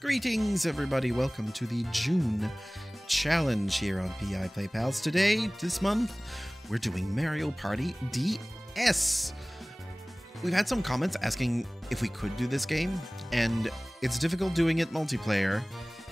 Greetings, everybody. Welcome to the June challenge here on PEI Play Pals. Today, this month, we're doing Mario Party DS. We've had some comments asking if we could do this game, and it's difficult doing it multiplayer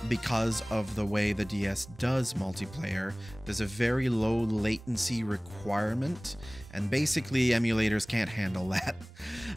because of the way the DS does multiplayer. There's a very low latency requirement, and basically emulators can't handle that.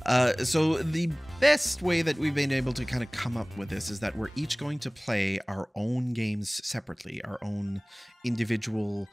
Uh, so the best way that we've been able to kind of come up with this is that we're each going to play our own games separately, our own individual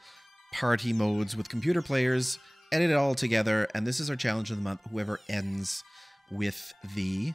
party modes with computer players, edit it all together, and this is our challenge of the month. Whoever ends with the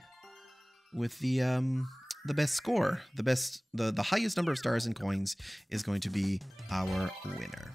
with the um the best score, the best the the highest number of stars and coins is going to be our winner.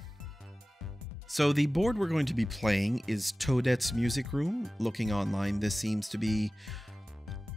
So the board we're going to be playing is Toadette's Music Room. Looking online, this seems to be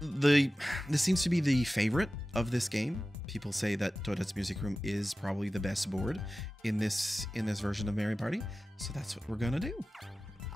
the this seems to be the favorite of this game. People say that Toadette's Music Room is probably the best board in this in this version of Mario Party. So that's what we're gonna do.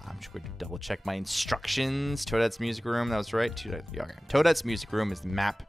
I'm just going to double check my instructions. Toadette's Music Room, that was right. Toadette's Music Room is the map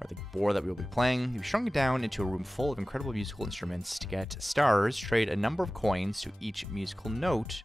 or the board that we will be playing. You've shrunk it down into a room full of incredible musical instruments. To get stars, trade a number of coins to each musical note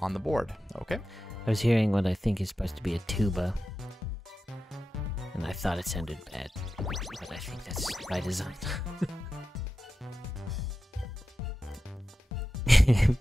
on the board. Okay. I was hearing what I think is supposed to be a tuba. And I thought it sounded bad. But I think that's by design.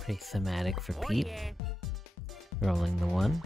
Pretty thematic for Pete. Oh, Rolling the one.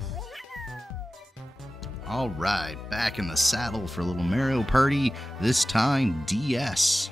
All right, back in the saddle for a little Mario Party, this time DS.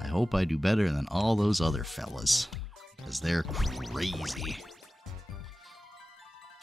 I hope I do better than all those other fellas, because they're crazy.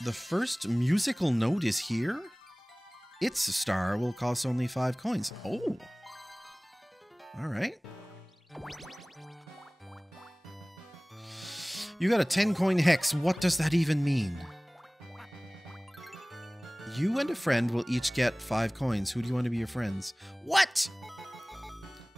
The first musical note is here? Its a star will cost only five coins. Oh. All right. You got a 10 coin hex. What does that even mean? You and a friend will each get five coins. Who do you want to be your friends? What?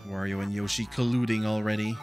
Wario and Yoshi colluding already.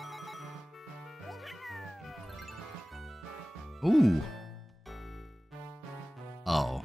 Ooh. Oh.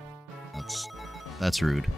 That's that's rude.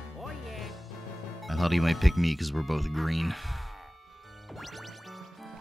I thought he might pick me because we're both green.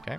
Okay.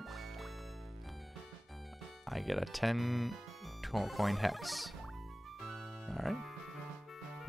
I get a 10 coin hex.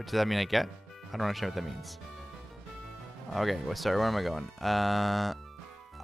Alright. What does that mean I get? I don't understand what that means. Okay, well, sorry, where am I going? Uh,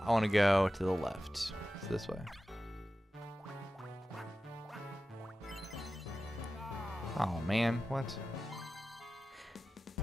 I want to go to the left. It's this way. Oh, man, what?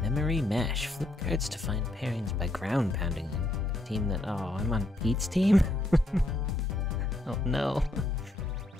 Memory Mesh. Flip cards to find pairings by ground pounding them. Team that... Oh, I'm on Pete's team? oh, no.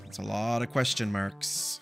That's a lot of question marks.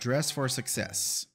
Dress for success.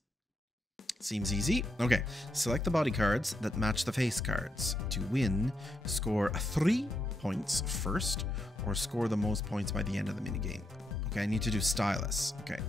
Seems easy. Okay, select the body cards that match the face cards. To win, score three points first, or score the most points by the end of the minigame. Okay, I need to do stylus. Okay,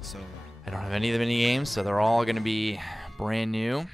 so... I don't have any of the mini games, so they're all going to be brand new.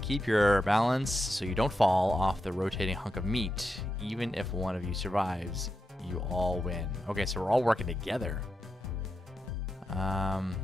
Keep your balance so you don't fall off the rotating hunk of meat. Even if one of you survives, you all win. Okay, so we're all working together. Um,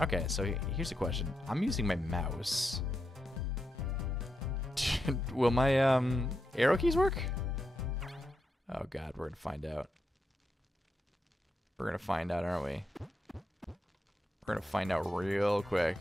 okay, so here's a question. I'm using my mouse. Will my um, arrow keys work? Oh god, we're gonna find out. We're gonna find out, aren't we? We're gonna find out real quick.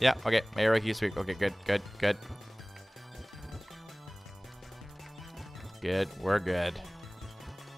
Yeah, okay, my arrow keys work. Okay, good, good, good. Good, we're good.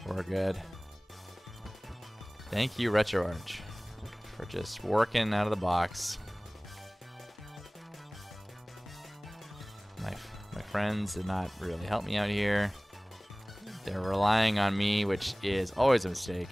We're good. Thank you, RetroArch, for just working out of the box. My, my friends did not really help me out here. They're relying on me, which is always a mistake.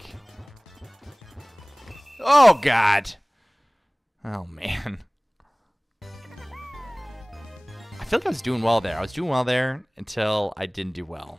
Oh, God! Oh, man. I feel like I was doing well there. I was doing well there until I didn't do well.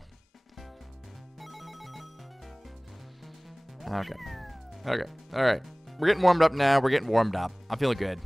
Okay. Okay. All right. We're getting warmed up now. We're getting warmed up. I'm feeling good.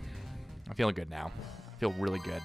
I'm feeling good now. I feel really good.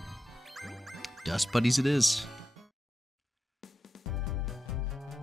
Dust buddies it is.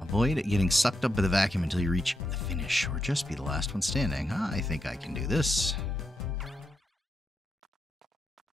Avoid getting sucked up by the vacuum until you reach the finish, or just be the last one standing. I think I can do this.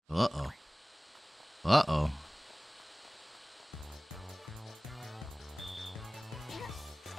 Uh oh. Uh oh.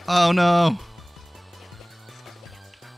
Oh no!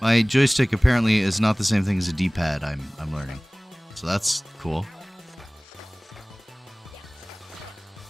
My joystick apparently is not the same thing as a D-pad. I'm I'm learning, so that's cool.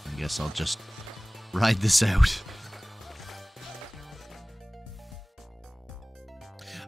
I guess I'll just ride this out.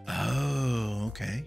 Oh, okay.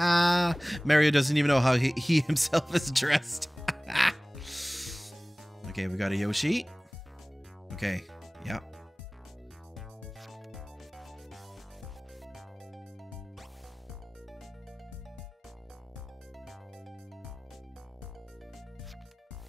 Ah, Mario doesn't even know how he, he himself is dressed. okay, we got a Yoshi. Okay, yeah.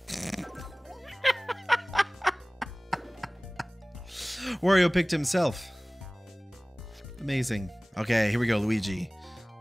Wario picked himself. Amazing. Okay, here we go, Luigi.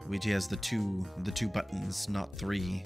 Luigi has the two the two buttons, not three.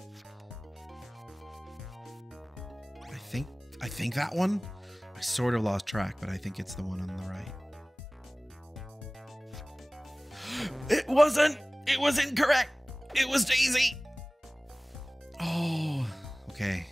I think I think that one. I sort of lost track, but I think it's the one on the right. It wasn't. It was incorrect. It was Daisy. Oh, okay.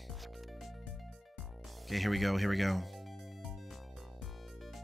Okay, here we go. Here we go.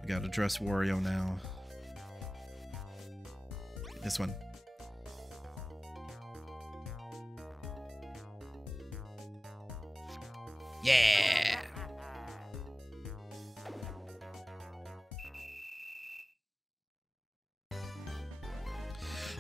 We gotta dress Wario now. This one. Yeah!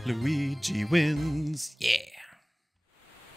Luigi wins. Yeah.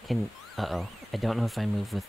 Can uh oh. I don't know if I move with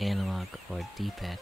analog or D-pad.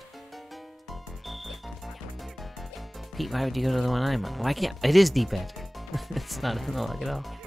Pete, why would you go to the one I'm on? Why can't it is D-pad? it's not analog at all.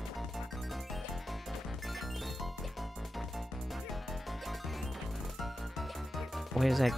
Where's that?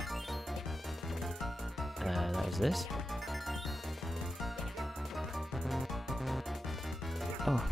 Uh, that was this. Oh.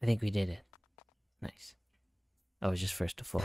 I think we did it. Nice. I was just first to fall.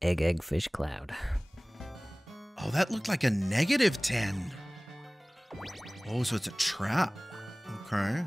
Egg, egg, fish, cloud. Oh, that looked like a negative 10. Oh, so it's a trap. Okay.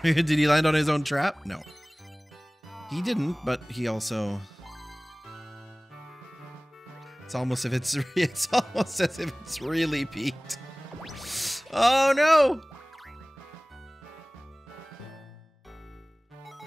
Did he land on his own trap? No. He didn't, but he also. It's almost if it's it's almost as if it's really peaked. Oh no!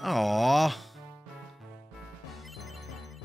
Aww.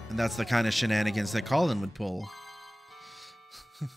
And that's the kind of shenanigans that Colin would pull.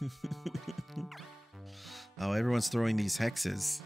oh, everyone's throwing these hexes.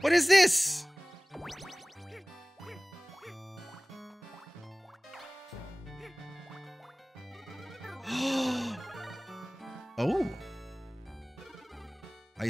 What is this?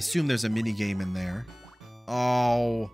Assume there's a mini game in there. Oh.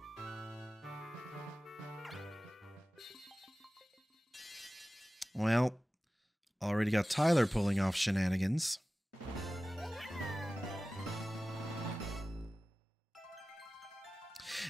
Well, already got Tyler pulling off shenanigans.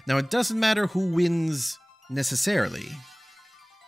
Now, it doesn't matter who wins necessarily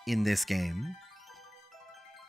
in this game.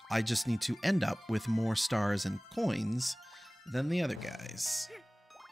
I just need to end up with more stars and coins than the other guys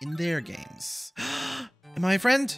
in their games. Am I a friend?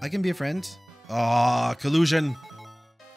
I can be a friend. Ah, collusion.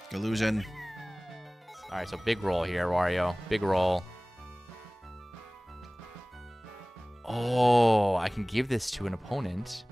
Collusion. All right, so big roll here, Wario. Big roll. Oh, I can give this to an opponent.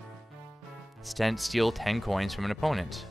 Steal 10 coins from an opponent.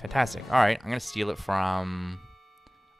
Fantastic. All right, I'm going to steal it from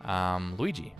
um, Luigi.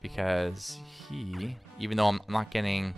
Because he, even though I'm not getting...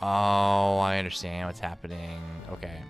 Oh, I understand what's happening. Okay.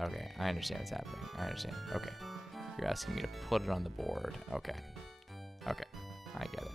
Okay, I understand what's happening. I understand. Okay. You're asking me to put it on the board. Okay. Okay. I get it.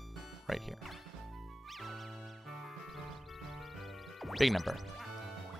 Right here. Big number.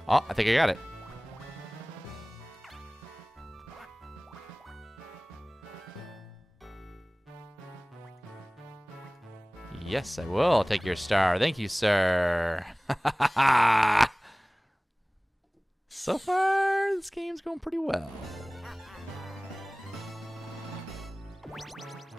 Oh, I think I got it. Yes, I will take your star. Thank you, sir. so far, this game's going pretty well.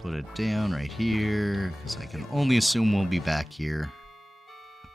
Put it down right here, because I can only assume we'll be back here.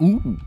Ooh,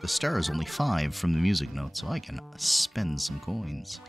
the star is only five from the music note, so I can spend some coins.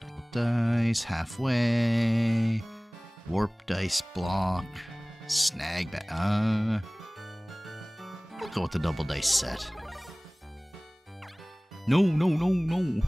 Double dice, halfway, warp dice block, snag back. Uh, I'll go with the double dice set. No, no, no, no.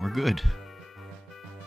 We're good.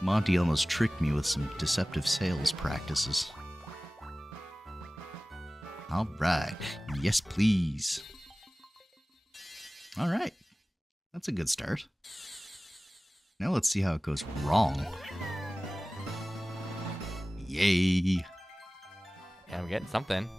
Monty almost tricked me with some deceptive sales practices. All right. Yes, please. All right. That's a good start. Now let's see how it goes wrong. Yay. And I'm getting something.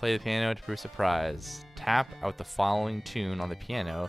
Play the piano to prove surprise. Tap out the following tune on the piano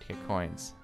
to get coins.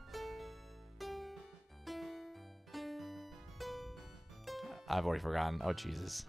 I've already forgotten. Oh, Jesus.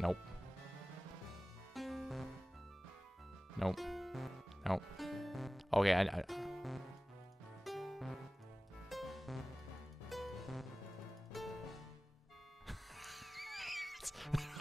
Nope. Nope. Nope. Okay, I, I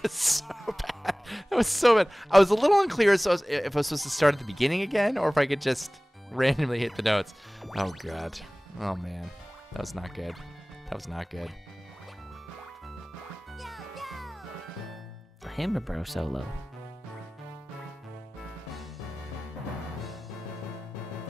was so bad. That was so bad. I was a little unclear so if I was supposed to start at the beginning again or if I could just randomly hit the notes. Oh god. Oh man. That was not good. That was not good. The Hammer Bro solo.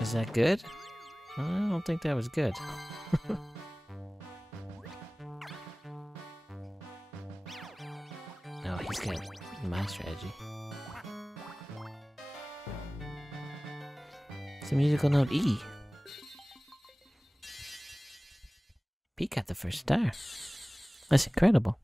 Is that good? I don't think that was good. my strategy. It's a musical note E. E. P got the first star. That's incredible.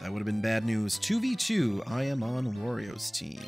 That would have been bad news. 2v2. I am on Wario's team.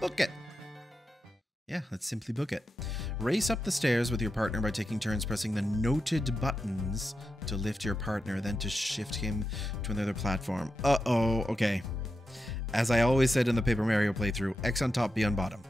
Book it. Yeah, let's simply book it. Race up the stairs with your partner by taking turns pressing the noted buttons to lift your partner, then to shift him to another platform. Uh oh, okay. As I always said in the Paper Mario playthrough, X on top, B on bottom.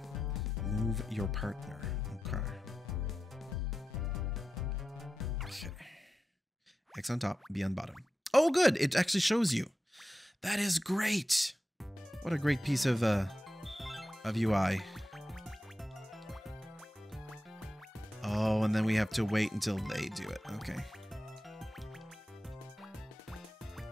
Move your partner. Okay. Okay. X on top, B on bottom. Oh, good. It actually shows you. That is great. What a great piece of uh of UI. Oh, and then we have to wait until they do it. Okay.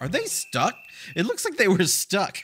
Are they stuck? It looks like they were stuck.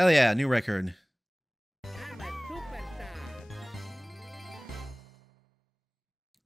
Hell yeah, new record.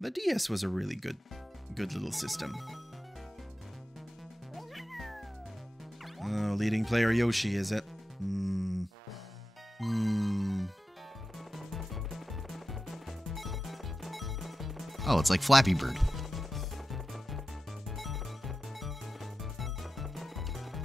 The DS was a really good good little system. Oh, leading player Yoshi, is it? Hmm. Hmm. Oh, it's like Flappy Bird.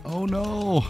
Oh no!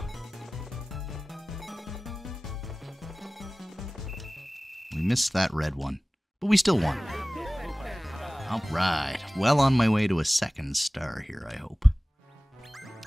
Missed that red one, but we still won. All right, well on my way to a second star here, I hope.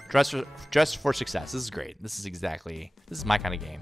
Dress for, dress for success. This is great. This is exactly this is my kind of game.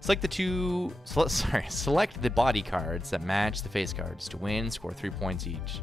Select the two. Sele- sorry, select the body cards that match the face cards to win. Score three points each.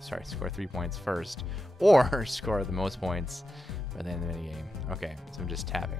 Sorry, score three points first, or score the most points by the end of the game. Okay, so I'm just tapping.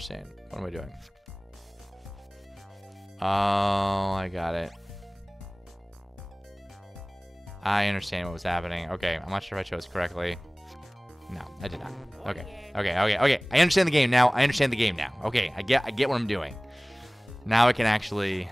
Understand. What am I doing? Oh, I got it. I understand what was happening. Okay, I'm not sure if I chose correctly. No, I did not. Okay, okay, okay, okay. I understand the game now. I understand the game now. Okay, I get, I get what I'm doing. Now I can actually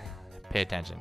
pay attention.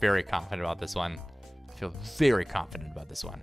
Very confident about this one. I feel very confident about this one.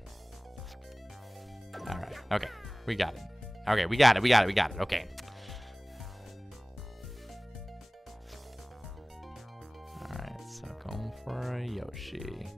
All right. Okay. We got it. Okay, we got it. We got it. We got it. Okay. All right. So going for a Yoshi.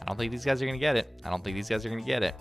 I don't think these guys are gonna get it. I don't think these guys are gonna get it.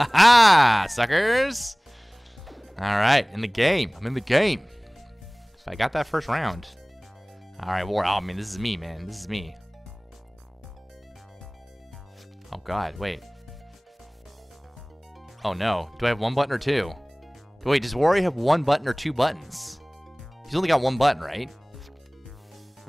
Ha ha, suckers! All right, in the game. I'm in the game. So I got that first round. All right, war. Oh, I mean, this is me, man. This is me. Oh God, wait. Oh no. Do I have one button or two? Wait, does Wario have one button or two buttons? He's only got one button, right?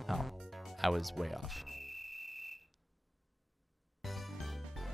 Oh, I was way off.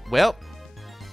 Well,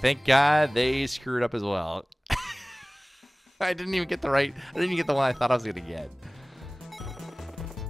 thank God they screwed up as well. I didn't even get the right. I didn't even get the one I thought I was gonna get.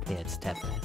Yeah, it's tap fast.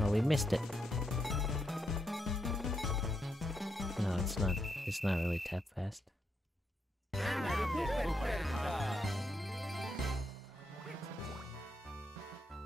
Oh, we missed it. No, it's not. It's not really tap fast.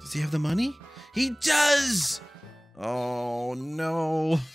Does he have the money? He does! Oh no.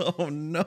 Oh no.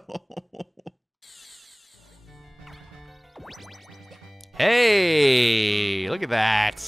Hey, look at that.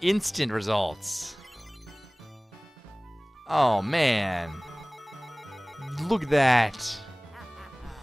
Instant results. Oh, man. Look at that.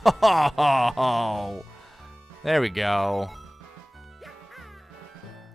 Oh, there we go.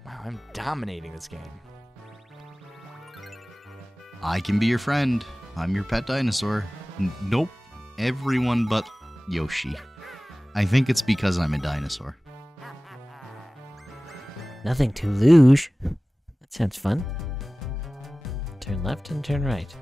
Wow, I'm dominating this game. I can be your friend. I'm your pet dinosaur. N- nope. Everyone but Yoshi. I think it's because I'm a dinosaur. Nothing to luge. That sounds fun. Turn left and turn right.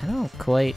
I don't quite.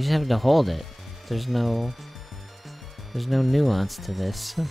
You just have to hold it. There's no. There's no nuance to this.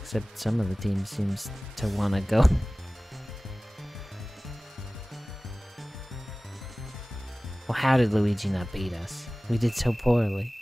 Except some of the team seems to want to go. well, how did Luigi not beat us? We did so poorly.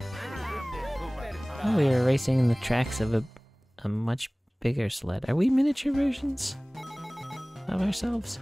Oh, we were racing in the tracks of a, a much bigger sled. Are we miniature versions of ourselves?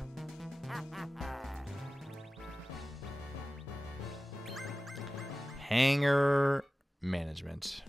Hanger management.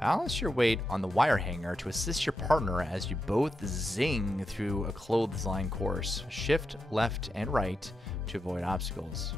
Balance your weight on the wire hanger to assist your partner as you both zing through a clothesline course. Shift left and right to avoid obstacles.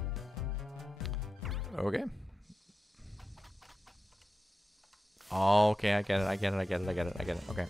Okay. Okay, I get it, I get it, I get it, I get it, I get it. Okay.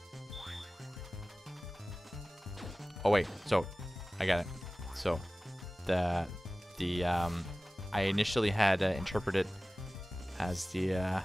Oh wait, so I got it. So the the um I initially had uh, interpreted as the uh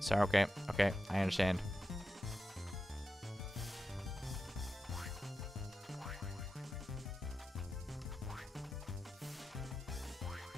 Sorry, okay, okay, I understand.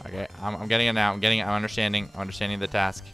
Okay, I'm, I'm getting it now. I'm getting it. I'm understanding. I'm understanding the task.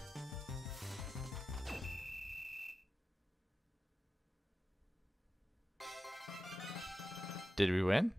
Did we win?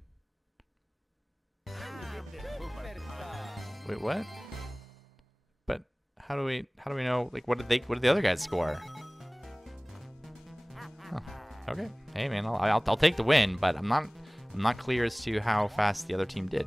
Wait, what? But how do we how do we know like what did they what did the other guys score? Huh. Okay. Hey man, I'll, I'll I'll take the win, but I'm not I'm not clear as to how fast the other team did.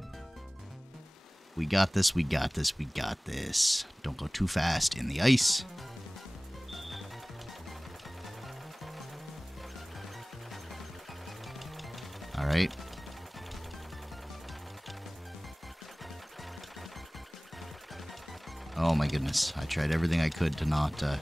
We got this, we got this, we got this. Don't go too fast in the ice. Alright. Oh my goodness. I tried everything I could to not uh,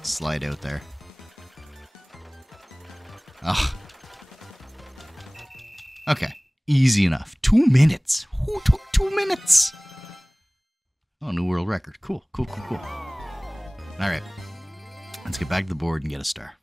slide out there. Ugh. Okay. Easy enough. Two minutes. Who took two minutes? Oh, new world record. Cool, cool, cool, cool. All right. Let's get back to the board and get a star.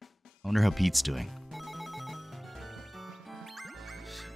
I wonder how Pete's doing.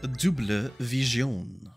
Double vision.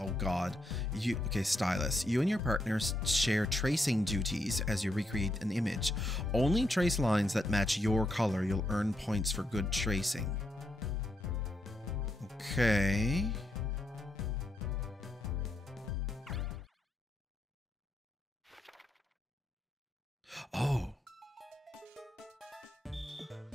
Oh god. You okay, stylus. You and your partners share tracing duties as you recreate an image. Only trace lines that match your color. You'll earn points for good tracing. Okay. Oh.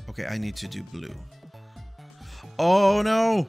Okay, I need to do blue. Oh no!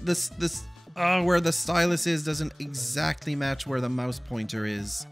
This this uh where the stylus is doesn't exactly match where the mouse pointer is.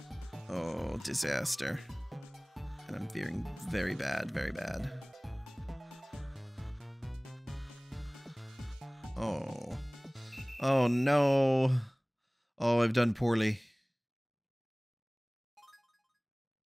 Oh, disaster. And I'm feeling very bad, very bad. Oh. Oh no. Oh, I've done poorly.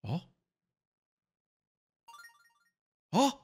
Oh. Oh.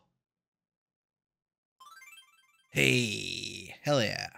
Hey, hell yeah.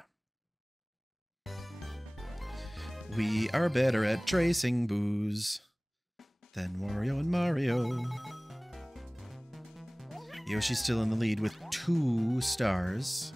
We are better at tracing booze than Wario and Mario. Yoshi's still in the lead with two stars.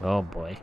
Oh boy.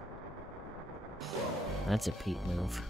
That's a Pete move.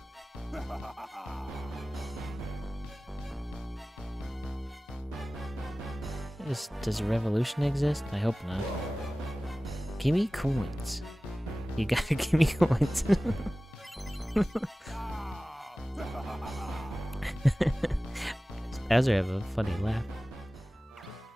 Is, does a revolution exist? I hope not. Give me coins. You gotta give me coins. Bowser have a funny laugh.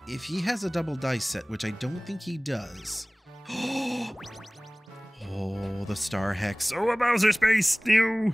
If he has a double dice set, which I don't think he does. oh, the star hex. Oh, a Bowser space! New!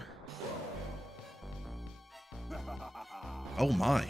Oh my.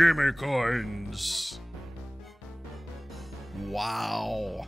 Give me coins. Wow.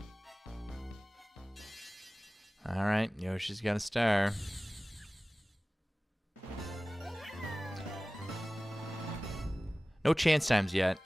All right, Yoshi's got a star. No chance times yet.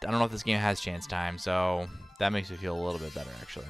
I don't know if this game has chance time, so that makes me feel a little bit better, actually.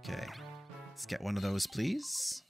Okay. Let's get one of those, please.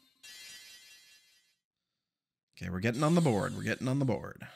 Okay, we're getting on the board. We're getting on the board.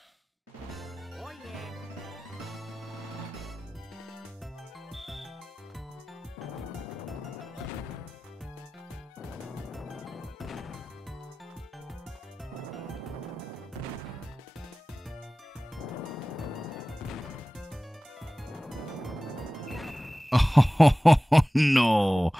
Oh no.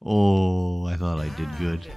Oh, I thought I did good.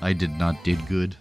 I did not did good.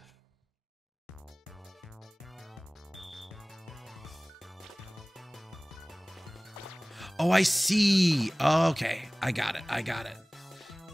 Oh, I see. Okay, I got it. I got it.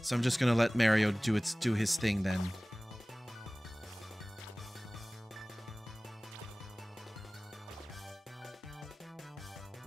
So I'm just gonna let Mario do its do his thing then.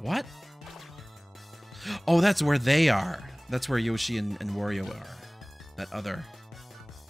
What? Oh, that's where they are. That's where Yoshi and, and Wario are. That other,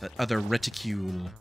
that other reticule.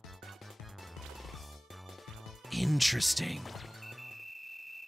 Interesting.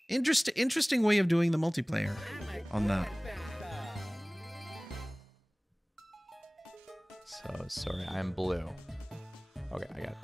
Interest, interesting way of doing the multiplayer on that. So, sorry, I'm blue. Okay, I got it.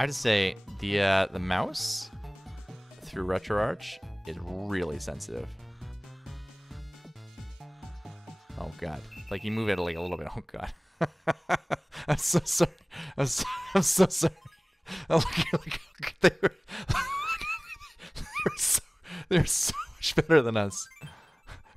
I just say the uh, the mouse through RetroArch is really sensitive. Oh god, like you move it like a little bit. Oh god, I'm so sorry. I'm so, I'm so sorry. Look, look, look, they were, they're so they're so much better than us.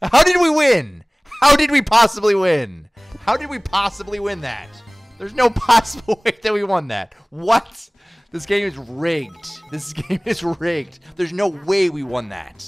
How did we win? How did we possibly win? How did we possibly win that? There's no possible way that we won that. What? This game is rigged. This game is rigged. There's no way we won that.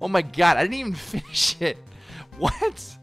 Oh my god, I didn't even finish it. What?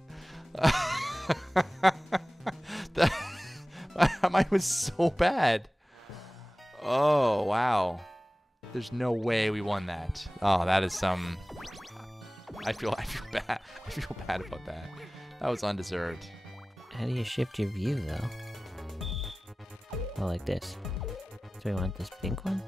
mine was so bad. Oh, wow. There's no way we won that. Oh, that is some... I feel I feel bad. I feel bad about that. That was undeserved. How do you shift your view, though? go like this. So we want this pink one?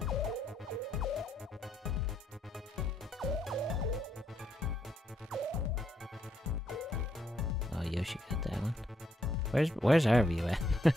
Oh, Yoshi got that one. Where's where's our view at? that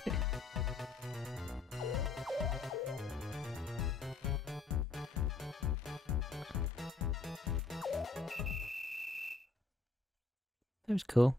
was cool.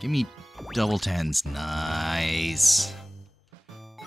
Give me double tens. Nice.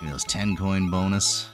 Give those 10 coin bonus.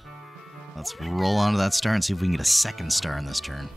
Let's roll onto that star and see if we can get a second star in this turn.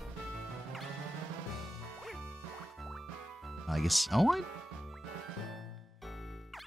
I guess. Oh, I.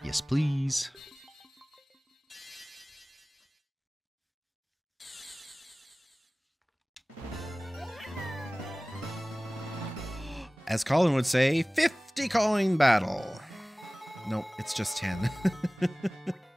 Yes, please. As Colin would say, 50 coin battle. Nope, it's just 10.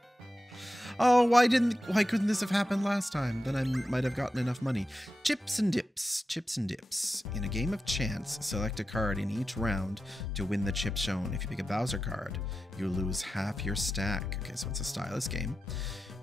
oh, why didn't why couldn't this have happened last time? Then I might have gotten enough money. Chips and dips, chips and dips. In a game of chance, select a card in each round to win the chip shown. If you pick a Bowser card, you lose half your stack. Okay, so it's a stylus game.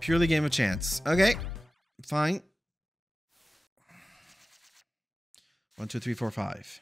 Purely game of chance. Okay, fine. One, two, three, four, five.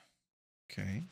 Okay.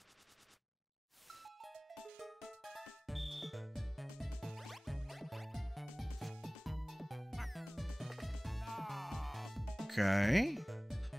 Okay.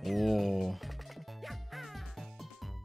Oh.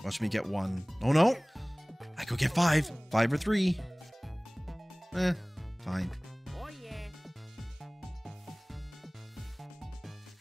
Watch me get one. Oh no! I could get five. Five or three. Eh, fine.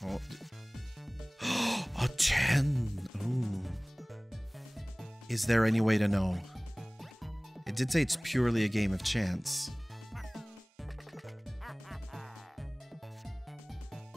Oh. d- A ten. Ooh. Is there any way to know? It did say it's purely a game of chance.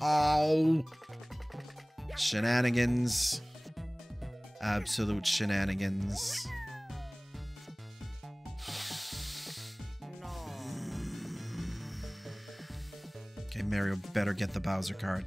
Oh. Shenanigans. Absolute shenanigans. Okay, Mario better get the Bowser card.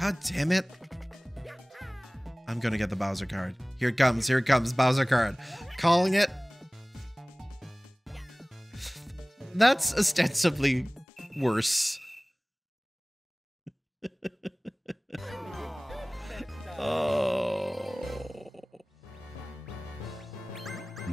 God damn it. I'm gonna get the Bowser card. Here it comes, here it comes, Bowser card. Calling it. That's ostensibly worse. oh.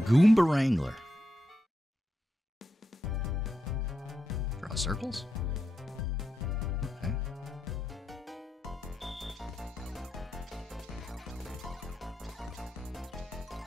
Goomba Wrangler. Draw circles?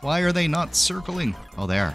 Why are they not circling? Oh, they are.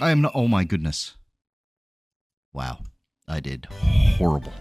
I am not. Oh my goodness. Wow. I did horrible.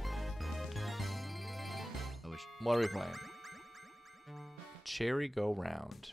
I wish. We playing? Cherry Go Round.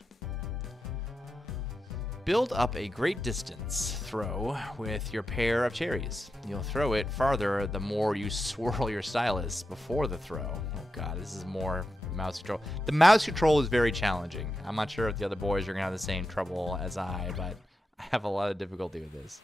Build up a great distance throw with your pair of cherries. You'll throw it farther the more you swirl your stylus before the throw. Oh god, this is more mouse control. The mouse control is very challenging. I'm not sure if the other boys are gonna have the same trouble as I, but I have a lot of difficulty with this.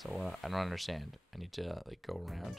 So uh, I don't understand. I need to like go around.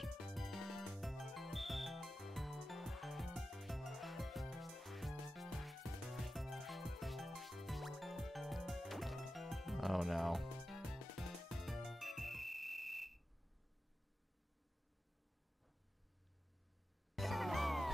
Oh no.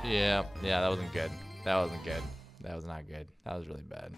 Yeah, yeah, that wasn't good. That wasn't good. That was not good. That was really bad.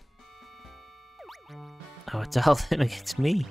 Oh, it's all them against me.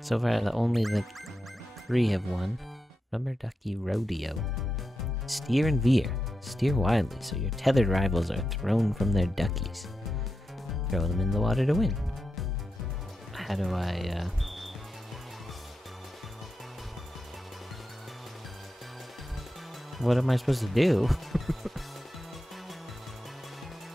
So far, the only the three have won. Rubber Ducky Rodeo. Steer and veer. Steer wildly so your tethered rivals are thrown from their duckies. Throw them in the water to win how do I, uh... What am I supposed to do?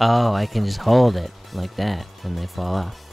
oh, I can just hold it like that when they fall off.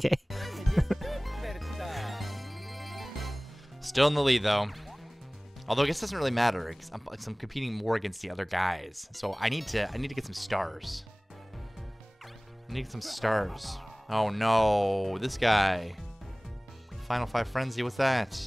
Okay. Still in the lead though. Although I guess it doesn't really matter because I'm, I'm competing more against the other guys. So I need to I need to get some stars. I need some stars. Oh no, this guy. Final Five Frenzy, what's that?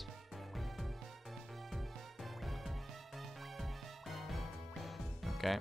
Okay.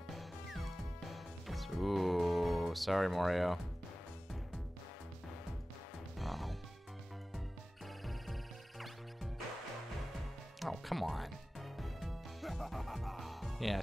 Ooh, sorry Mario.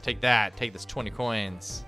Take that. Take this 20 coins.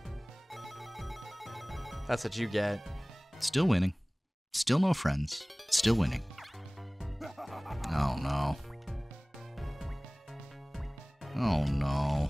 That's what you get. Still winning. Still no friends. Still winning. Oh no. Oh no.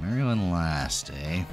Mario in last, eh?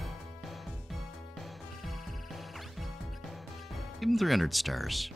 Give him 300 stars.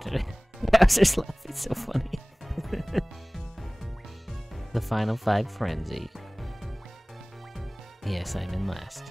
Today. Bowser's laughing so funny. the final five frenzy. Yes, I'm in last.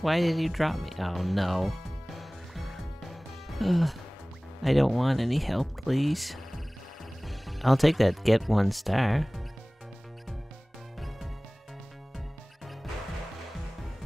Why did you drop me? Oh no. I don't want any help, please. I'll take that get one star.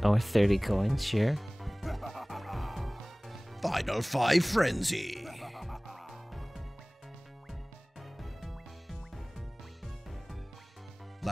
Or 30 coins, sure. Final Five Frenzy.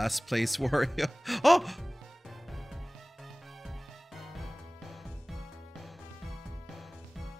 Last place Wario. Oh!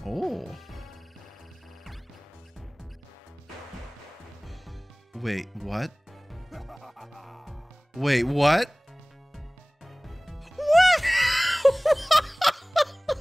Oh. Wait, what? Wait, what? What?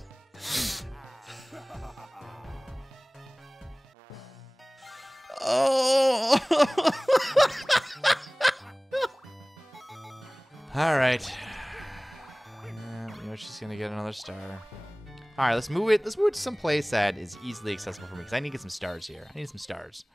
oh. All right. Yeah, Yoshi's gonna get another star. All right, let's move it. Let's move it to some place that is easily accessible for me because I need to get some stars here. I need some stars.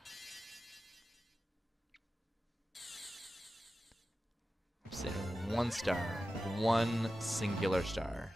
I'm one star, one singular star.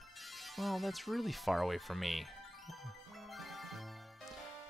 Well, that's really far away from me.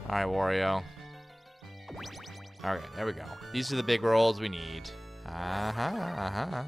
All right, Wario. Alright, there we go. These are the big rolls we need. Uh-huh, Uh huh.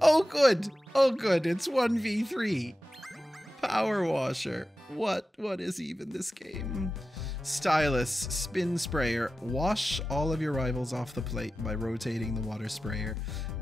Oh, good. Oh, good. It's 1v3. Power Washer. What? What is even this game? Stylus, Spin Sprayer. Wash all of your rivals off the plate by rotating the water sprayer.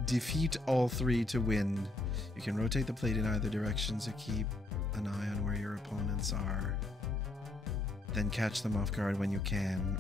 Defeat all three to win. You can rotate the plate in either direction, so keep an eye on where your opponents are. Then catch them off guard when you can.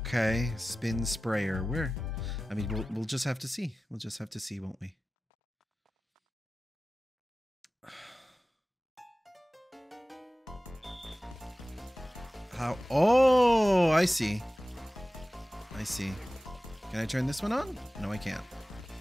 Okay, Spin Sprayer. Where? I mean, we'll, we'll just have to see. We'll just have to see, won't we? How? Oh, I see. I see. Can I turn this one on? No, I can't.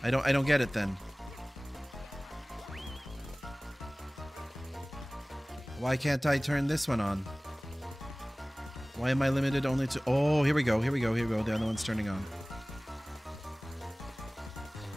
I don't. I don't get it then. Why can't I turn this one on? Why am I limited only to? Oh, here we go. Here we go. Here we go. The other one's turning on.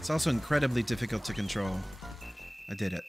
It's also incredibly difficult to control. I did it.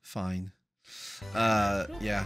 Fine. Uh, yeah.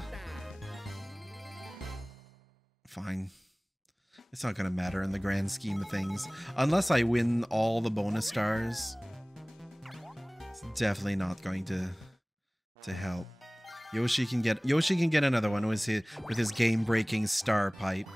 Fine. It's not gonna matter in the grand scheme of things. Unless I win all the bonus stars. It's definitely not going to to help. Yoshi can get Yoshi can get another one with his with his game-breaking star pipe.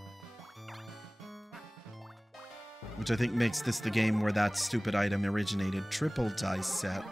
Which I think makes this the game where that stupid item originated. Triple dice set.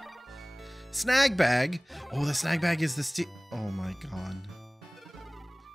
Snag bag? Oh, the snag bag is the sti- Oh my god.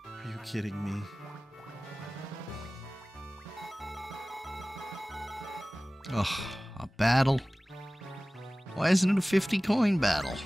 Are you kidding me? Ugh, a battle? Why isn't it a 50 coin battle?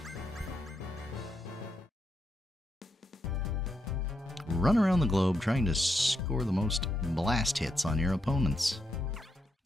run around the globe trying to score the most blast hits on your opponents.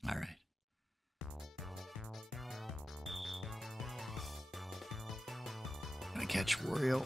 All right. Gonna catch Wario.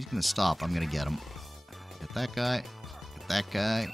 He's gonna stop, I'm gonna get him. Get that guy. Get that guy.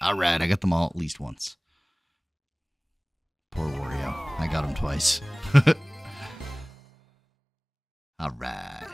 All right, I got them all at least once. Poor Wario. I got him twice. all right.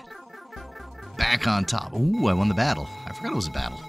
Back on top. Ooh, I won the battle. I forgot it was a battle.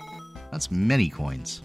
That's many coins.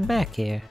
Come back here.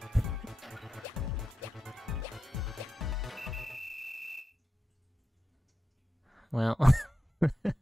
Well. I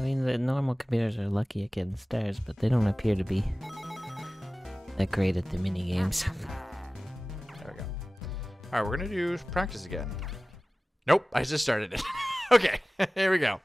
mean, the normal computers are lucky at getting stars, but they don't appear to be that great at the mini games. There we go. All right, we're gonna do practice again. Nope, I just started it. okay, here we go.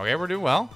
Okay, we're doing well.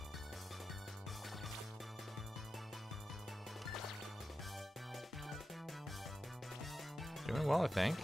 Doing well, I think.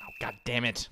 Oh, God damn it.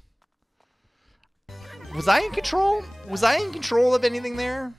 Was I in control? Was I in control of anything there?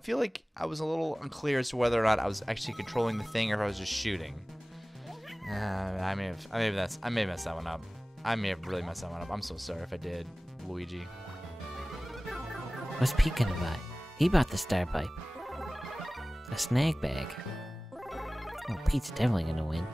I feel like I was a little unclear as to whether or not I was actually controlling the thing or if I was just shooting. Uh, I may have, I may have that's, I may have messed that one up. I may have really messed that one up. I'm so sorry if I did, Luigi. What's Pete gonna buy? He bought the star pipe. A snag bag. Oh, Pete's definitely gonna win.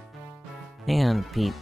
Hang on, Pete.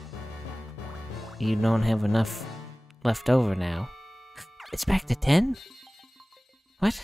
You don't have enough left over now. It's back to 10? What?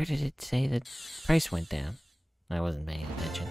Where did it say the price went down? I wasn't paying attention.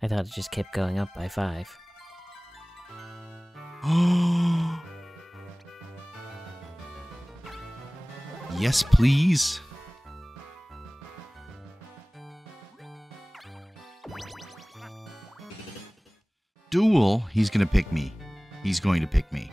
I thought it just kept going up by 5. yes, please. Duel, he's gonna pick me. He's going to pick me.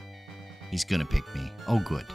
He's gonna pick me. Oh, good.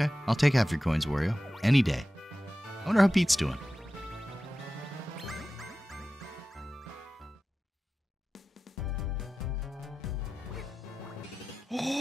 Okay, I'll take half your coins, Wario. Any day. I wonder how Pete's doing.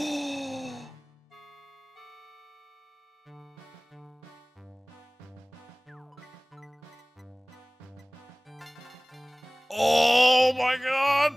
Oh my god!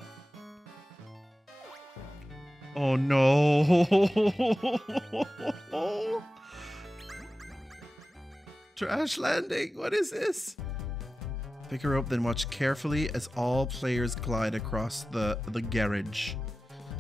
Oh no! Trash landing! What is this? Pick her up, then watch carefully as all players glide across the, the garage.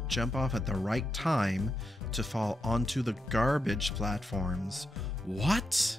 Jump off at the right time to fall onto the garbage platforms. What?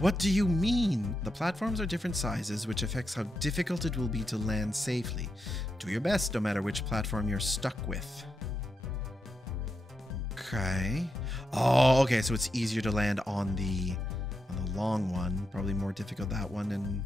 What do you mean? The platforms are different sizes, which affects how difficult it will be to land safely. Do your best no matter which platform you're stuck with. Okay. Oh, okay, so it's easier to land on the on the long one. Probably more difficult that one and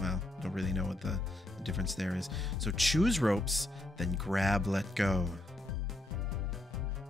well, don't really know what the, difference there is. So choose ropes, then grab let go.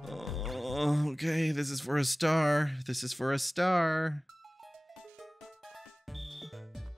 Oh, okay, this is for a star. This is for a star.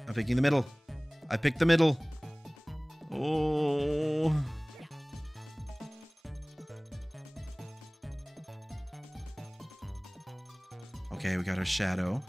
I'm picking the middle. I picked the middle. Oh. Okay, we got our shadow.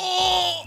Oh,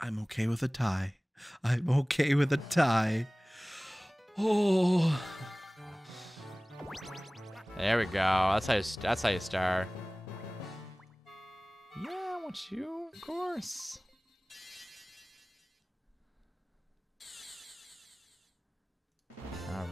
I'm okay with a tie. I'm okay with a tie. Oh. There we go. That's how you, that's how you star. Yeah, I want you, of course.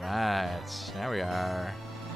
Right, there we are.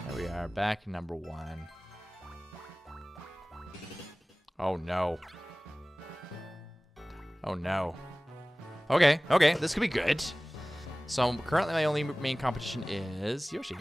There we are, back number one. Oh no. Oh no. Okay, okay, this could be good. So currently my only main competition is Yoshi.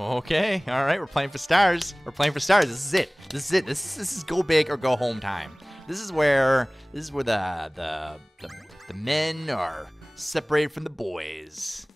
Okay, all right, we're playing for stars. We're playing for stars. This is it. This is it. This is, this is go big or go home time. This is where this is where the the the, the men are separated from the boys.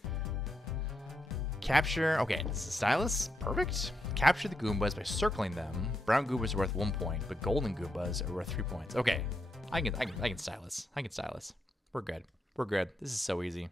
Capture. Okay, this is stylus. Perfect. Capture the Goombas by circling them. Brown Goombas are worth one point, but golden Goombas are worth three points. Okay, I can I can I can stylus. I can stylus. We're good. We're good. This is so easy.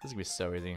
This is gonna be so easy.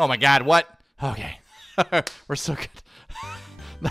Oh my god, what? Okay. We're so good.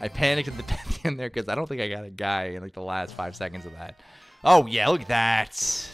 I, panicked at the end there because I don't think I got a guy in like the last five seconds of that. Oh yeah, look at that.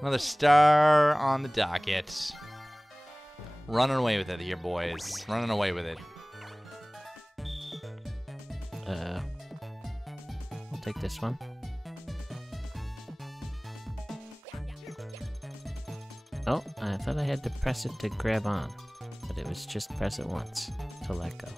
Another star on the docket. Running away with it here, boys. Running away with it. Uh, I'll take this one. Oh, I thought I had to press it to grab on, but it was just press it once to let go.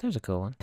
There's a cool one.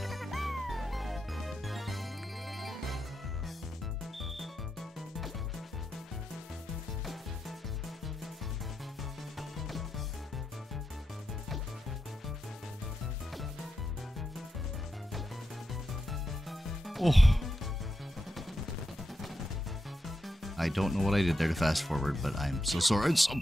There to fast forward, but I'm so sorry. It's, um,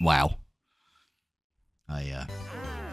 wow. I, uh,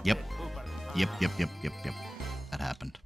yep. Yep, yep, yep, yep, yep. That happened.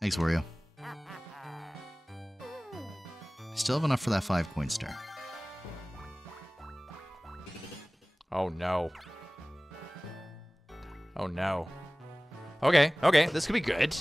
Thanks, Wario. Still have enough for that five coin star. Oh no. Oh no. Okay, okay, this could be good.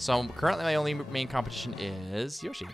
So currently my only main competition is Yoshi.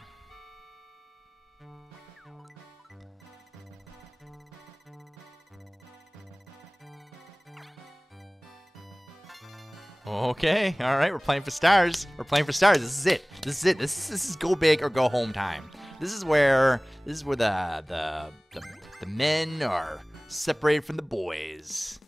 Okay, all right, we're playing for stars. We're playing for stars. This is it. This is it. This is, this is go big or go home time. This is where this is where the the the, the men are separated from the boys.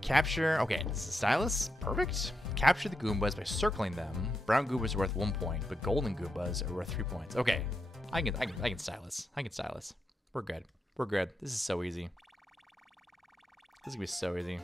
Capture. Okay, stylus. Perfect. Capture the Goombas by circling them. Brown Goombas are worth one point, but golden Goombas are worth three points. Okay, I can I can I can stylus. I can stylus. We're good. We're good. This is so easy. This is gonna be so easy.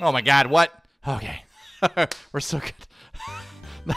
Oh my god, what? Okay. We're so good.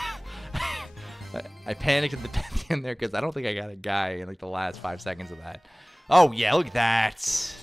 I, panicked at the end there because I don't think I got a guy in like the last five seconds of that. Oh yeah, look at that.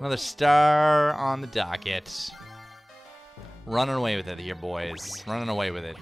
Another star on the docket. Running away with it here, boys. Running away with it.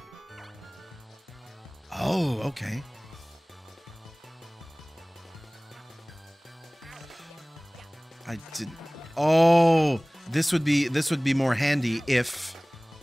Oh, okay. I did. Oh, this would be this would be more handy if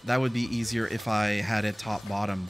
that would be easier if I had it top bottom.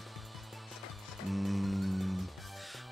Mm,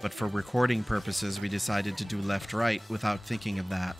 but for recording purposes, we decided to do left right without thinking of that.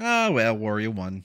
Ah, well, Wario won.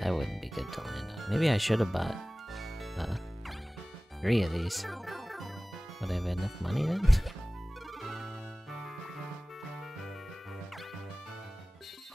that wouldn't be good to land on. Maybe I should have bought uh, three of these. Would I have enough money then?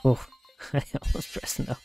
oh, I almost pressed no.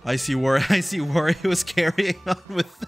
I see War I see Wario was carrying on with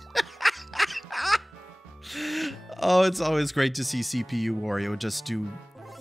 Oh, it's always great to see CPU Wario just do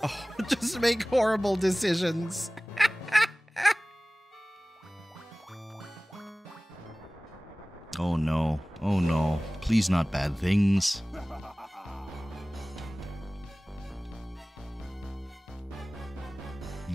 oh, just make horrible decisions. No. Oh no. Please not bad things.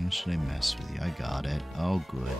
How should I mess with you? I got it. Oh good.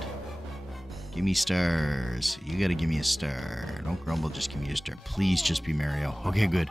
Give me stars. You gotta give me a star. Don't grumble, just give me a star. Please just be Mario. Okay, good.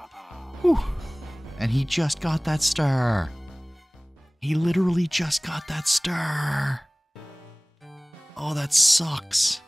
Whew. And he just got that star. He literally just got that star. Oh, that sucks.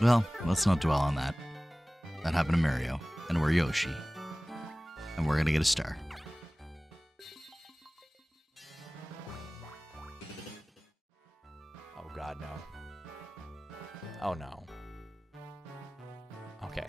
Well, let's not dwell on that. That happened to Mario, and we're Yoshi. And we're gonna get a star. Oh god, no. Oh no. Okay.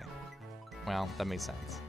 Well, that makes sense.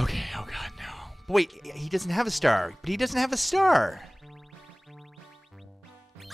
Okay, oh god, no. But wait, he doesn't have a star. But he doesn't have a star.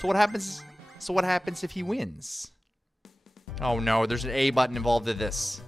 So what happens so what happens if he wins? Oh no, there's an A button involved in this.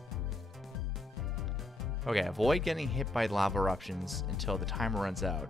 Okay, avoid getting hit by lava eruptions until the timer runs out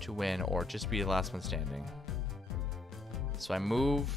to win or just be the last one standing. So I move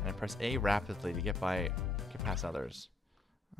and I press A rapidly to get by get past others.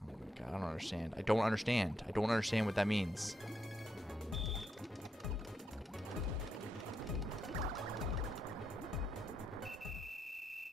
Oh my god, I don't understand. I don't understand. I don't understand what that means.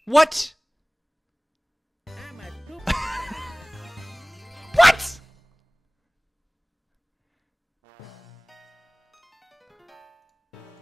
What? what?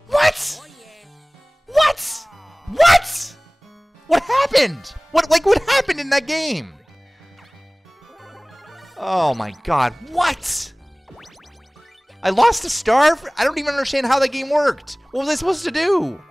What? What? What? What happened? What like what happened in that game? Oh my god, what? I lost a star? I don't even understand how that game worked. What was I supposed to do?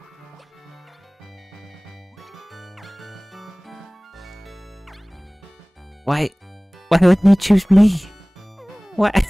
Why? Why wouldn't he choose me? What?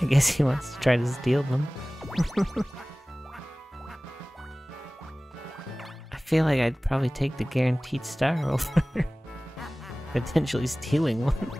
I guess he wants to try to steal them. I feel like I'd probably take the guaranteed star over potentially stealing one.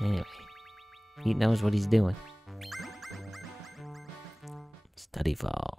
anyway, he knows what he's doing. Study fall.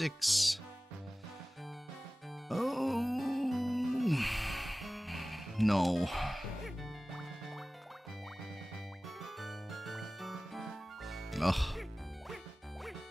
Six. Oh. No. Ugh.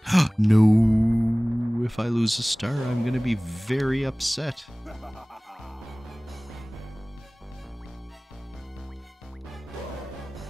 no. If I lose a star, I'm gonna be very upset.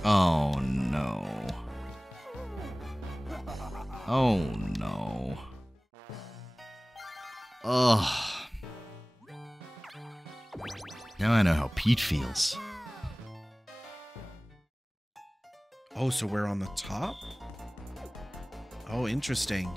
Oh no. Oh no. Ugh. Now I know how Pete feels. Oh, so we're on the top? Oh, interesting.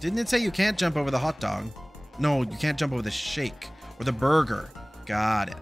Didn't it say you can't jump over the hot dog? No, you can't jump over the shake or the burger. Got it.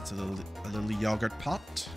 It's a little a little yogurt pot.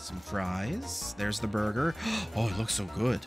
Some fries. There's the burger. Oh, it looks so good.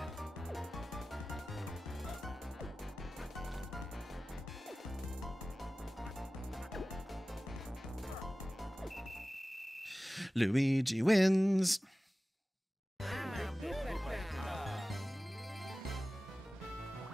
Luigi wins.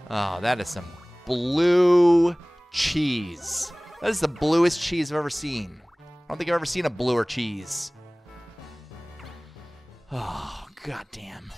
Oh, that is some blue cheese. That is the bluest cheese I've ever seen. I don't think I've ever seen a bluer cheese. Oh, goddamn.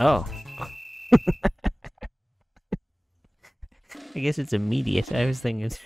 Oh. I guess it's immediate. I was thinking it's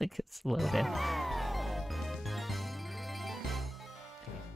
like a slow down.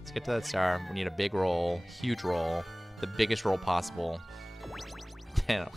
Let's get to that star. We need a big roll, huge roll, the biggest roll possible. Damn.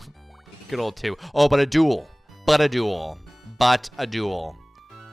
Good old two. Oh, but a duel. But a duel. But a duel.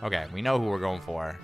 Okay, we know who we're going for.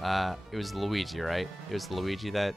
Uh, it was Luigi, right? It was Luigi that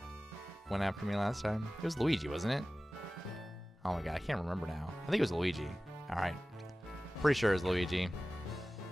went after me last time. It was Luigi, wasn't it? Oh my god, I can't remember now. I think it was Luigi. All right. Pretty sure it was Luigi.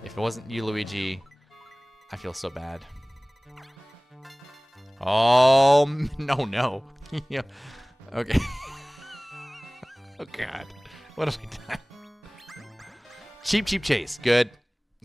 If it wasn't you, Luigi, I feel so bad. Oh, no, no. Okay. oh, God. What have I done? Cheep, cheep chase. Good.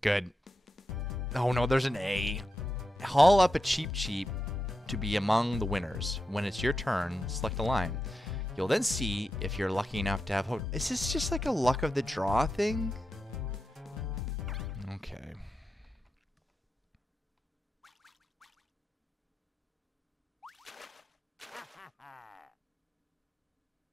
Good. Oh, no, there's an A. Haul up a cheep, cheep to be among the winners. When it's your turn, select a line. You'll then see if you're lucky enough to have hope. Is this just like a luck of the draw thing? Okay.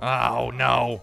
Oh no.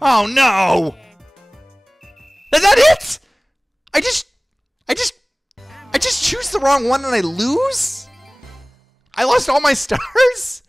Oh no! Is that it? I just, I just, I just choose the wrong one and I lose? I lost all my stars?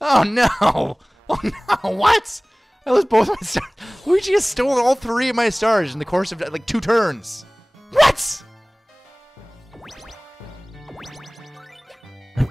Oh no! Oh no! What? I lost both my stars. Luigi has stolen all three of my stars in the course of like two turns. What?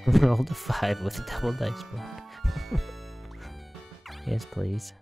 Rolled a five with a double dice block. yes, please.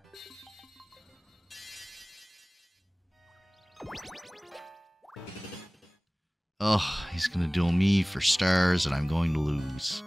Ugh, he's gonna duel me for stars and I'm going to lose.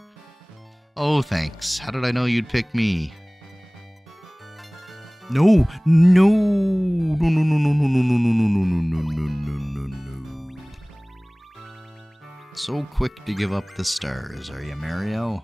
Oh, thanks. How did I know you'd pick me? No, no, no, no, no, no, no, no, no, no, no, no, no, no, no, no, no. So quick to give up the stars, are you, Mario?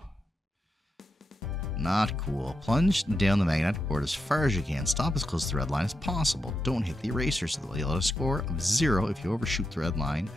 Not cool. Plunge down the magnetic board as far as you can. Stop as close to the red line as possible. Don't hit the eraser so you'll have a score of zero if you overshoot the red line.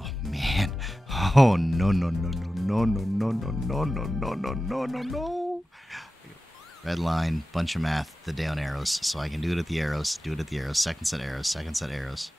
Oh man. Oh no no no no no no no no no no no no no no no. Red line, bunch of math, the down arrows. So I can do it at the arrows, do it at the arrows, second set arrows, second set arrows.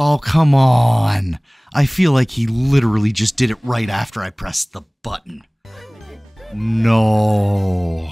Oh, come on. I feel like he literally just did it right after I pressed the button. No.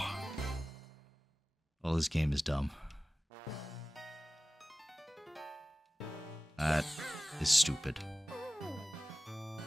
Well, this game is dumb. That is stupid.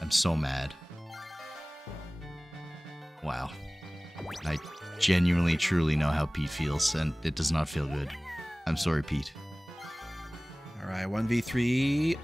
I'm so mad. Wow. I genuinely, truly know how Pete feels, and it does not feel good. I'm sorry, Pete. All right, 1v3.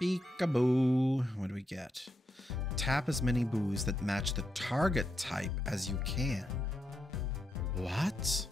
Peekaboo. What do we get? Tap as many boos that match the target type as you can. What?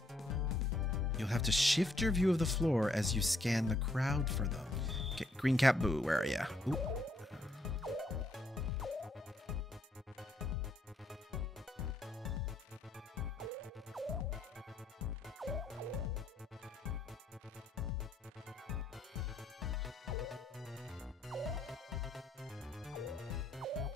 You'll have to shift your view of the floor as you scan the crowd for them. Okay, green cap boo, where are ya? Ooh.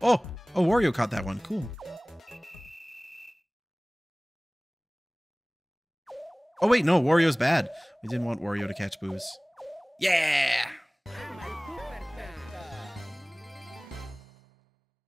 Oh, oh, Wario caught that one. Cool. Oh wait, no, Wario's bad. We didn't want Wario to catch boos. Yeah.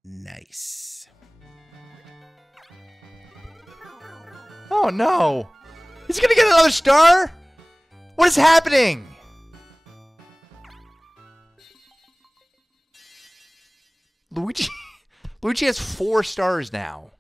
Nice. Oh no! He's gonna get another star? What is happening? Luigi has four stars now.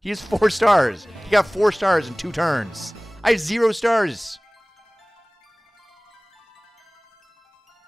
He has four stars. He got four stars in two turns. I have zero stars.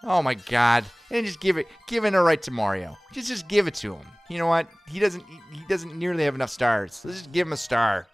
Oh my god. And just give it giving it right to Mario. Just just give it to him. You know what? He doesn't he doesn't nearly have enough stars. Let's just give him a star.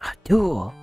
A duel.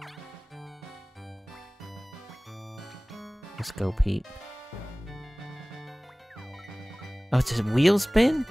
Let's go, Pete. Oh, it's a wheel spin?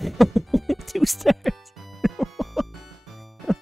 Two stars.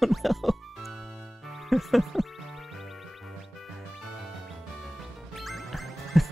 oh no.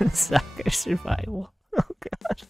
Soccer survival. Oh god.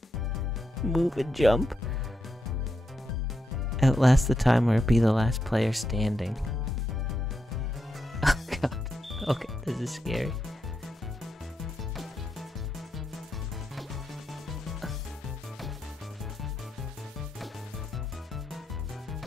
Move and jump. At last the timer be the last player standing. Oh god. Okay, this is scary.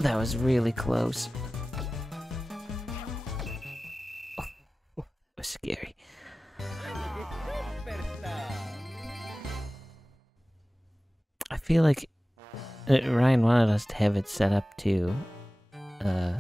That was really close. Oh, was scary. I feel like uh, Ryan wanted us to have it set up to uh,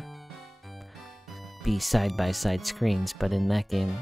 be side by side screens, but in that game,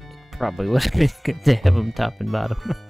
it probably would have been good to have them top and bottom.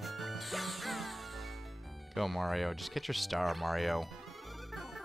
Go, Mario. Just get your star, Mario.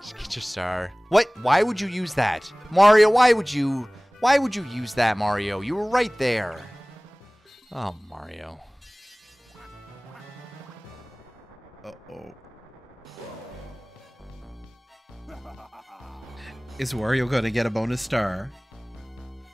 Just get your star. What? Why would you use that? Mario, why would you... Why would you use that, Mario? You were right there. Oh, Mario. Uh-oh. Is Wario going to get a bonus star?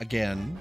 Again.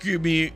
Give me...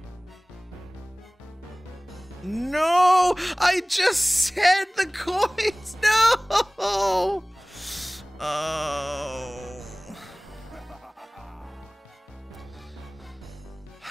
No! I just said the coins! No! Oh.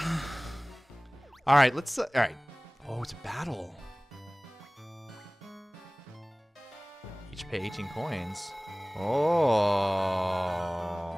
All right, let's... Uh, all right. Oh, it's a battle. Each pay 18 coins. Oh,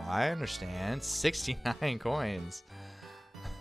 I understand. 69 coins.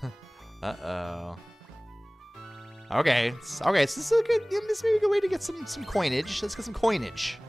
Uh-oh. Okay, okay, so this is a good, this may be a good way to get some, some coinage. Let's get some coinage.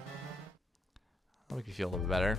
That'll make you feel a little bit better.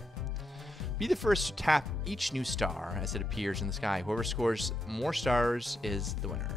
Be the first to tap each new star as it appears in the sky. Whoever scores more stars is the winner.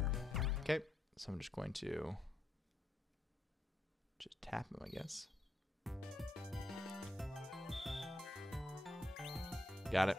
Okay, so I'm just going to just tap them, I guess. Got it.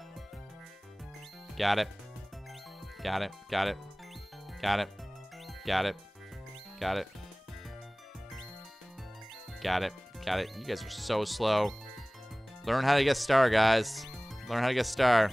Got it. Got it. Got it. Got it. Got it. Got it. Got it. Got it. You guys are so slow. Learn how to get star, guys. Learn how to get star.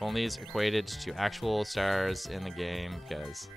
Only is equated to actual stars in the game, because.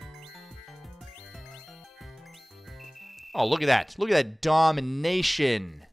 Oh, look at that. Look at that domination.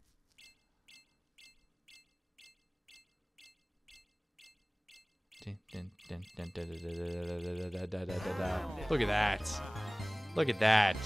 Look at that. Look at that.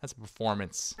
That's a performance.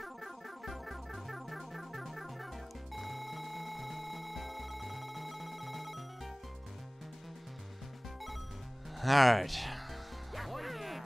All right.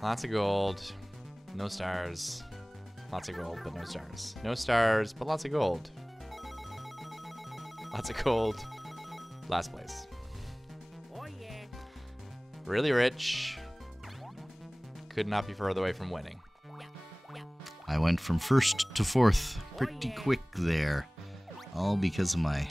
Lots of gold. No stars. Lots of gold, but no stars. No stars, but lots of gold. Lots of gold. Last place. Really rich. Could not be further away from winning. I went from first to fourth pretty oh, quick there. All because of my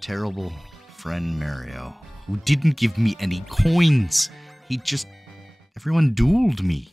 terrible friend Mario, who didn't give me any coins. He just. Everyone dueled me.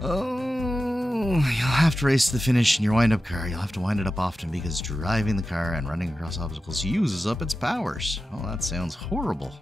Oh, you'll have to race to the finish in your wind up car. You'll have to wind it up often because driving the car and running across obstacles uses up its powers. Oh, that sounds horrible.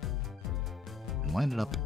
Wind it up.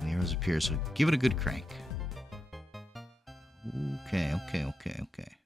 And the arrows appear, so give it a good crank. Okay, okay, okay, okay.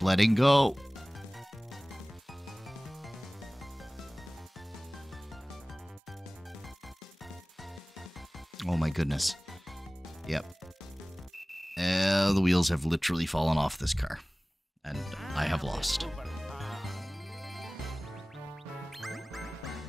Letting go. Oh my goodness. Yep. Uh, the wheels have literally fallen off this car. And I have lost.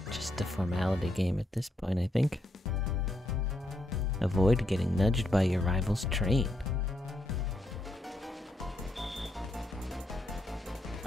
Just a formality game at this point, I think. Avoid getting nudged by your rival's train.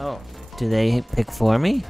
Oh. Do they pick for me?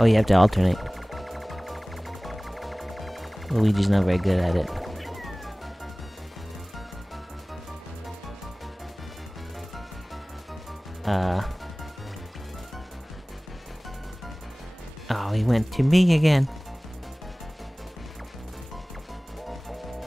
Oh, you have to alternate. Luigi's not very good at it. Uh. Oh, he went to me again.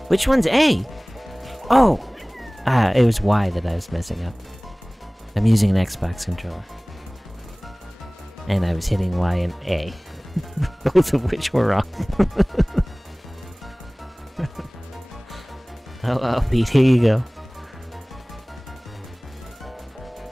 Which one's A? Oh! Ah, it was Y that I was messing up. I'm using an Xbox controller. And I was hitting Y and A. Both of which were wrong. oh, oh, Pete, here you go.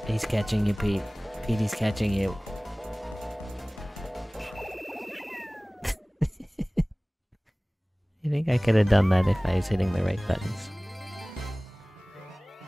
He's catching you, Pete. Pete, he's catching you. I think I could have done that if I was hitting the right buttons.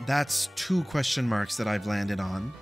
That's two question marks that I've landed on.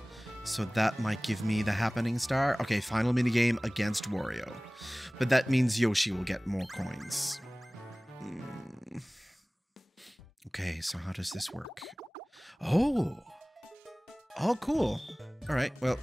So that might give me the happening star. Okay, final minigame against Wario. But that means Yoshi will get more coins. Hmm. Okay, so how does this work? Oh! Oh, cool. All right, well.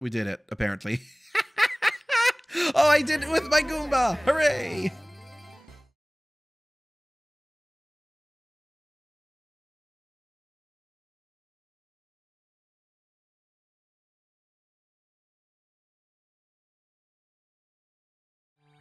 We did it, apparently. oh, I did it with my Goomba! Hooray!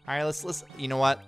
All right, let's let's. You know what?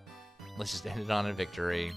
Let's just end it on a victory.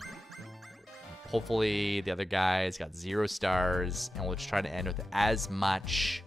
Hopefully, the other guys got zero stars, and we'll just try to end with as much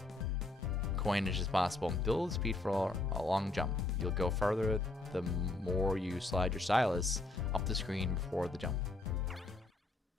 coinage as possible. Build speed for a long jump. You'll go farther the more you slide your stylus up the screen before the jump.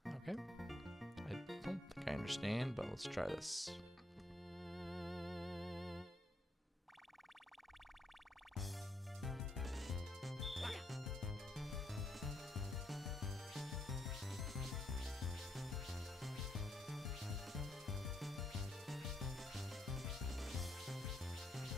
Okay. I don't think I understand, but let's try this.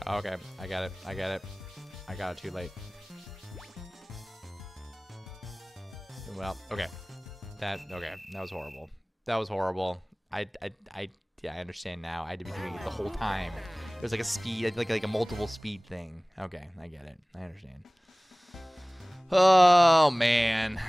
Oh, okay, I got it. I got it. I got it too late. Well, okay. That okay. That was horrible. That was horrible. I I I yeah, I understand now. I had to be doing it the whole time. It was like a speed, like like a multiple speed thing. Okay, I get it. I understand. Oh man.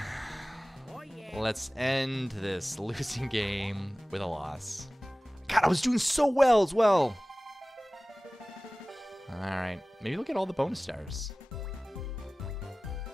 Let's end this losing game with a loss. God, I was doing so well as well. Alright, maybe look at all the bonus stars.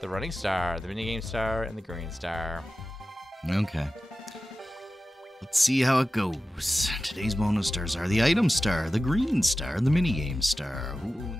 The running star, the minigame star, and the green star. Okay. Let's see how it goes. Today's bonus stars are the item star, the green star, the minigame star. Ooh.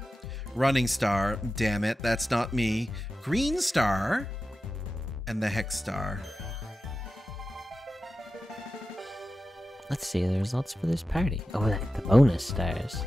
Running star, damn it, that's not me. Green star, and the hex star. Let's see the results for this party. Oh, the, the bonus stars.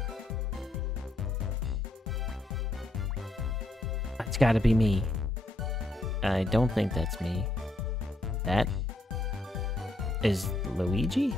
It's gotta be me. I don't think that's me. That is Luigi?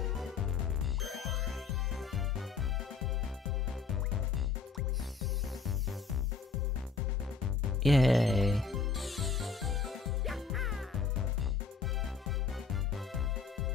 Yay.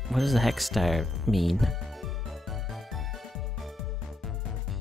What does the hex star mean?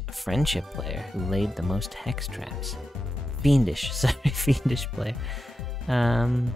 A friendship player who laid the most hex traps. Fiendish, sorry, fiendish player. Um,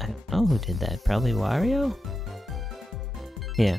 I don't know who did that. Probably Wario. Yeah.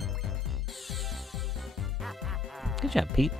Good job, Pete.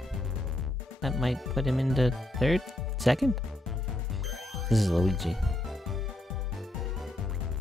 That might put him into third, second. This is Luigi.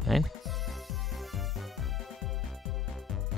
Right?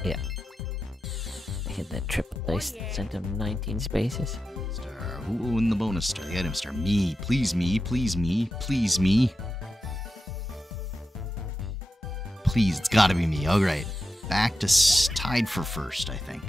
Yeah. Hit that triple dice, sent him 19 spaces. Star. Who in the bonus star? The item star. Me. Please me. Please me. Please me. Please, it's gotta be me. All right. Back to tied for first, I think.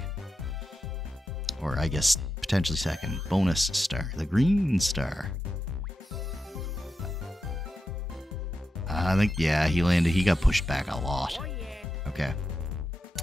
Or I guess potentially second. Bonus star. The green star. I think, yeah, he landed. He got pushed back a lot. Okay.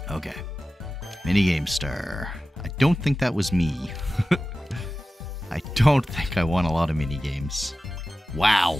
Okay. Minigame star. I don't think that was me. Don't think I won a lot of mini games. Wow.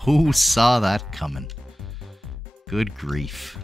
Who saw that coming? Good grief.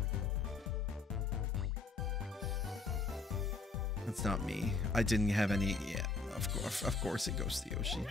That's not me. I didn't have any. Yeah, of course. Of course it goes to Yoshi.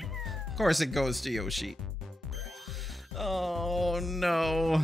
Of course it goes to Yoshi. Oh no.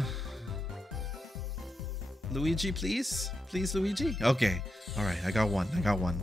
Luigi, please? Please, Luigi? Okay. Alright, I got one. I got one.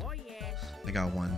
I got one.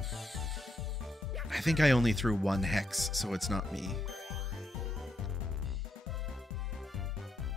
I think I only threw one hex, so it's not me.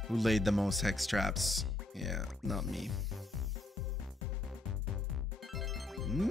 Who laid the most hex traps? Yeah, not me.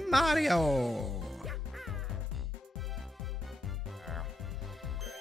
Mario!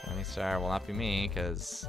Twenty star will not be me because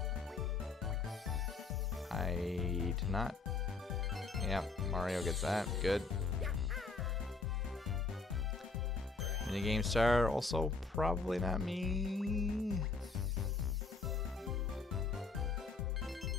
I did not. Yeah, Mario gets that. Good. Minigame star also probably not me.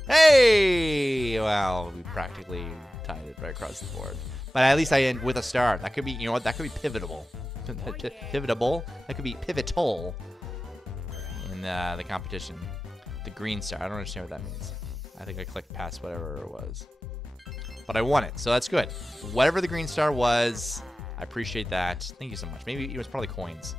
Hey! Well, we practically tied it right across the board. But at least I end with a star. That could be, you know what? That could be pivotable. Pivotable. That could be pivotal in uh, the competition. The green star. I don't understand what that means. I think I clicked past whatever it was. But I won it, so that's good. Whatever the green star was, I appreciate that. Thank you so much. Maybe it was probably coins.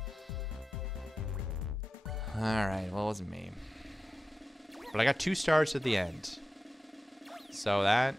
All right, well, it wasn't me. But I got two stars at the end. So that,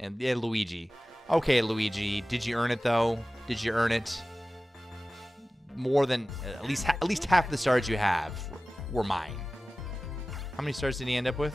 and yeah, Luigi. Okay, Luigi, did you earn it though? Did you earn it? More than at least at least half the stars you have were mine. How many stars did he end up with?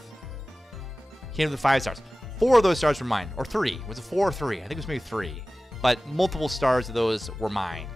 He ended up with five stars. Four of those stars were mine, or three. Was it four or three? I think it was maybe three. But multiple stars of those were mine.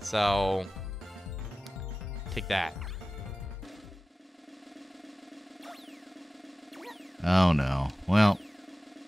So take that. Oh no. Well,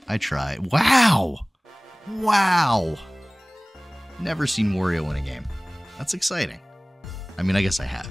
I tried. Wow! Wow! Never seen Wario win a game. That's exciting. I mean, I guess I have.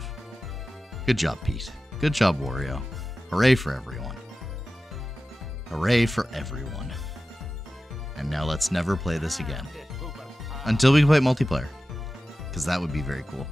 Good job, Pete. Good job, Wario. Hooray for everyone. Hooray for everyone. And now let's never play this again. Until we can play multiplayer. Because that would be very cool.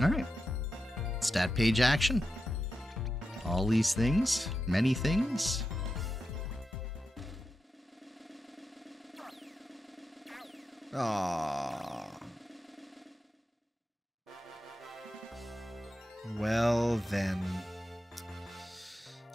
Alright. Stat page action. All these things. Many things. Aww. Well then.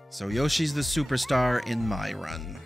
So Yoshi's the superstar in my run.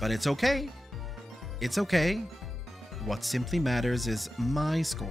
But it's okay. It's okay. What simply matters is my score,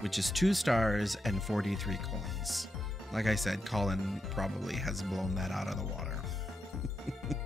which is two stars and 43 coins. Like I said, Colin probably has blown that out of the water.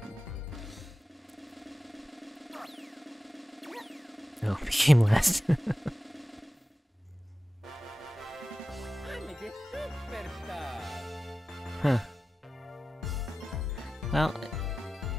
Oh, became last. huh. Well,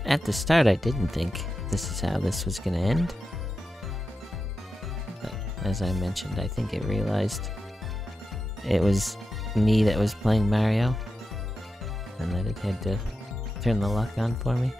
at the start, I didn't think this is how this was gonna end. But as I mentioned, I think it realized it was me that was playing Mario, and that it had to turn the luck on for me.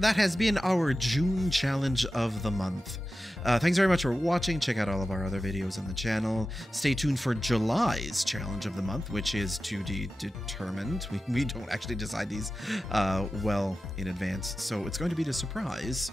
That has been our June challenge of the month. Uh, thanks very much for watching. Check out all of our other videos on the channel. Stay tuned for July's challenge of the month, which is to be determined. We, we don't actually decide these uh, well in advance, so it's going to be a surprise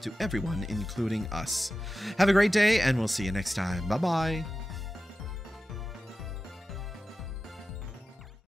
to everyone, including us. Have a great day, and we'll see you next time. Bye bye.